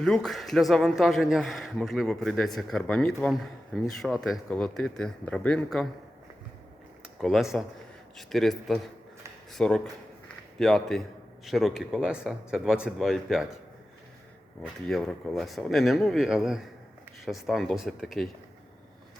Люк для завантаження. Можливо, прийдеться карбамід вам мішати, колотити, драбинка. Колеса 445 широкі колеса, це 22,5 От євро колеса. Вони не нові, але ще стан досить такий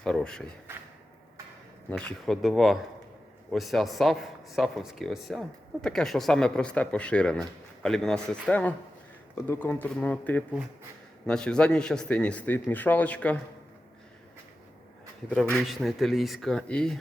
хороший. Значить, ходова ося САФ, САФовські ося. Ну, таке, що саме просте поширене. Алібна система одноконтурного типу. Значить, в задній частині стоїть мішалочка гідравлічна італійська і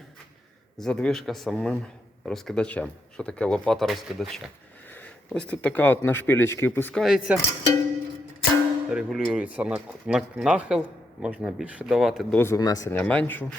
задвижка самим розкидачем. Що таке лопата розкидача? Ось тут така от на шпилечки опускається, регулюється на, на нахил, можна більше давати, дозу внесення меншу.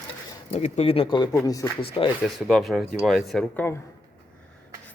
Ну, відповідно, коли повністю опускається, сюди вже вдівається рукав.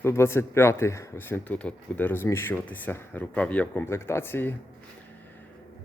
125 ось він тут от буде розміщуватися. Рукав є в комплектації.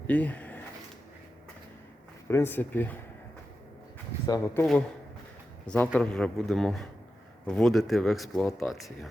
І, в принципі, все готово. Завтра вже будемо вводити в експлуатацію.